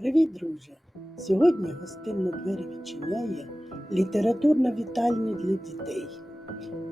Привіт, друже! Сьогодні гостинно двері відчиняє літературна вітальня для дітей.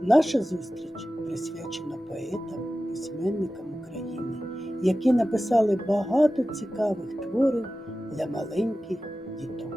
Наша зустріч присвячена поетам, письменникам України, які написали багато цікавих творів для маленьких діток.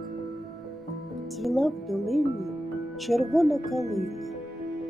Цвіла в долині червона калина,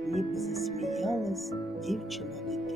ніби засміялась дівчина дитина.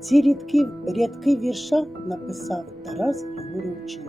Ці рядки, рядки вірша написав Тарас Григорович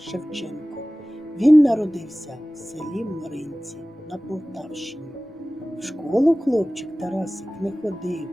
Шевченко. Він народився в селі Маринці на Полтавщині. В школу хлопчик Тарасик не ходив,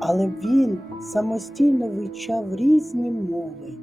але він самостійно вивчав різні мови,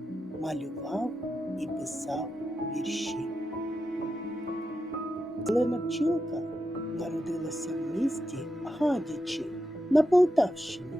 малював і писав вірші. Олена Пчілка народилася в місті Гадячі на Полтавщині.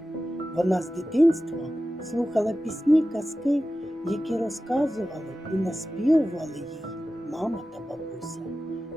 Вона з дитинства слухала пісні, казки, які розказували і наспівували їй мама та бабуся.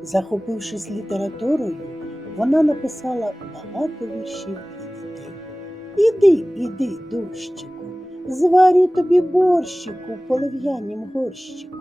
Захопившись літературою, вона написала багато віршів для дітей. Іди, іди, дощику, зварю тобі борщику полив'янім горщику.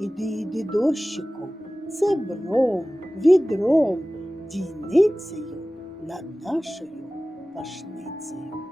Іди, іди, дощику, це бром, відром, дійницею над нашою пашницею.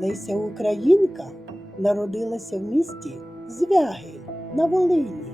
Леся Українка народилася в місті Звягель на Волині.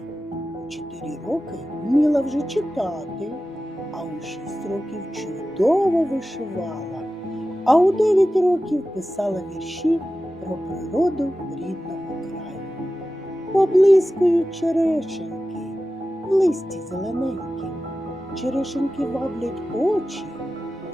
У чотири роки вміла вже читати, а у шість років чудово вишивала, а у дев'ять років писала вірші про природу рідного краю. Поблискують черешеньки в листі зелененьким. Черешеньки ваблять очі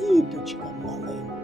діточкам маленьким.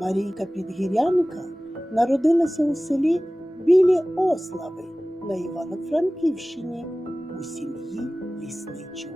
Марійка Підгірянка народилася у селі Білі Ослави на Івано-Франківщині у сім'ї лісничого.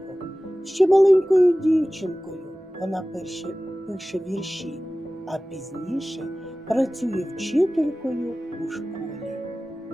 Ще маленькою дівчинкою вона перше пише вірші, а пізніше працює вчителькою у школі.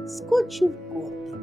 Скочив котик,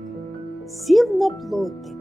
сів на плотик,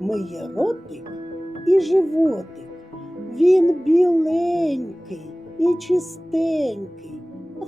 миє ротик і животик. Він біленький і чистенький,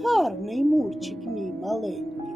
гарний мурчик мій маленький.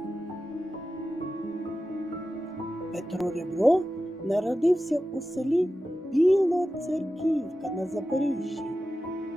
Петро Ребро народився у селі Білоцерківка на Запоріжжі.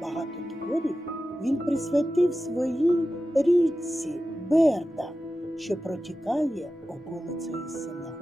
Багато творів він присвятив своїй річці Берда, що протікає околицею села.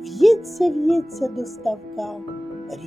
В'ється, в'ється до ставка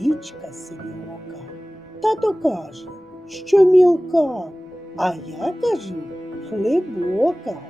річка синьока. Тато каже, що мілка, а я кажу глибока.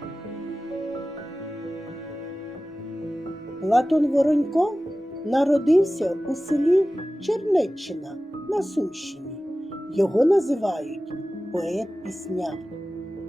Платон Воронько народився у селі Чернеччина на Сумщині. Його називають поет-пісняр.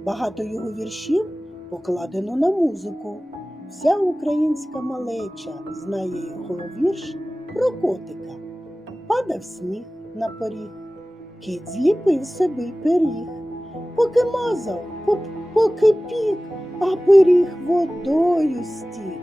Багато його віршів покладено на музику. Вся українська малеча знає його вірш про котика. Падав сніг на поріг, кіт зліпив собі пиріг, поки мазав, поки пік, а пиріг водою стік.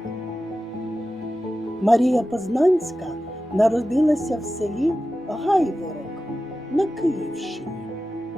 Марія Познанська народилася в селі Гайворок на Київщині.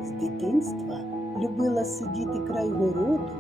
З дитинства любила сидіти край городу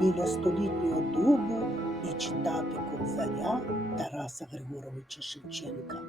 біля столітнього дубу і читати кобзаря Тараса Григоровича Шевченка.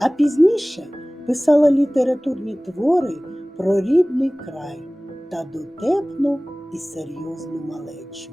А пізніше писала літературні твори про рідний край та дотепну і серйозну малечу.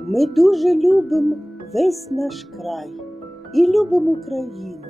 Ми дуже любимо весь наш край і любимо Україну,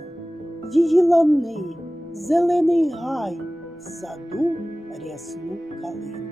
її лани, зелений гай, саду рясну калину.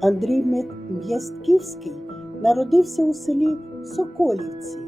Андрій М'ястківський народився у селі Соколівці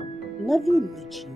на Вінниччині.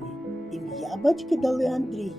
Ім'я батьки дали Андрій,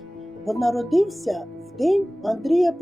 бо народився в день Андрія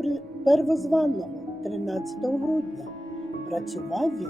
Первозваного, 13 грудня. Працював він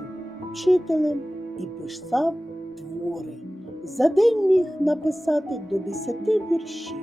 вчителем і писав твори. За день міг написати до 10 віршів.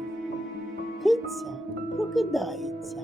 Киця прокидається,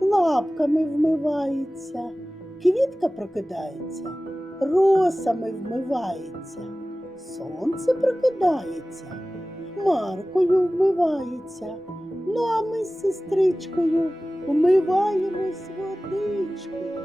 лапками вмивається, квітка прокидається, росами вмивається, сонце прокидається, хмаркою вмивається. Ну а ми з сестричкою вмиваємось водичкою.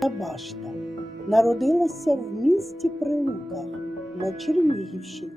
Та башта народилася в місті Прилуках на Чернігівщині.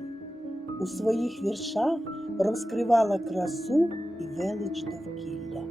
У своїх віршах розкривала красу і велич довкілля.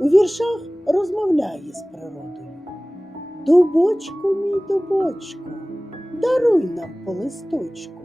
У віршах розмовляє з природою. Дубочку, мій дубочку, даруй нам по листочку,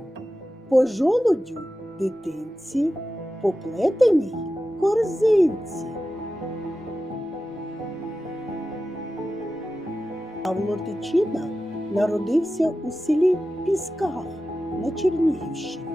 по жолудю дитинці, по плетеній корзинці. Павло Тичина народився у селі Пісках на Чернігівщині.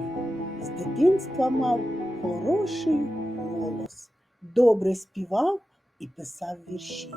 З дитинства мав хороший голос, добре співав і писав вірші.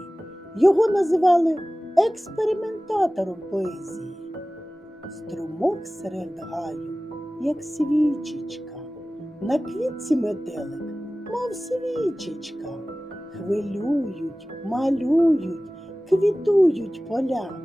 Його називали експериментатором поезії. Струмок серед гаю, як свічечка, на квітці метелик, мов свічечка. Хвилюють, малюють, квітують поля.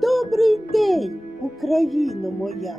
Добрий день, Україно моя!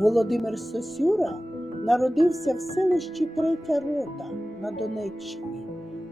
Володимир Сосюра народився в селищі Третя Рота на Донеччині.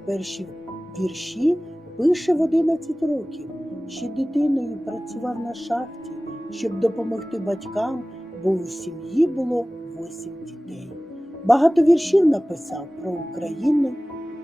Перші вірші пише в 11 років. Ще дитиною працював на шахті, щоб допомогти батькам, бо у сім'ї було 8 дітей. Багато віршів написав про Україну,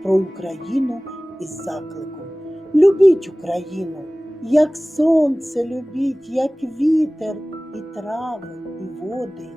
про Україну із закликом. Любіть Україну, як сонце любіть, як вітер, і трави, і води,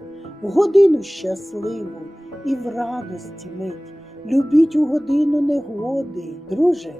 в годину щасливу і в радості мить. Любіть у годину негоди. Друже,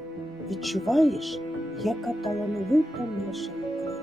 відчуваєш, яка талановита наша Україна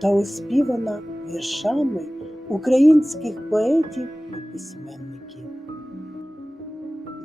та оспівана віршами українських поетів і письменників.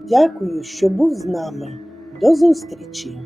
Дякую, що був з нами. До зустрічі!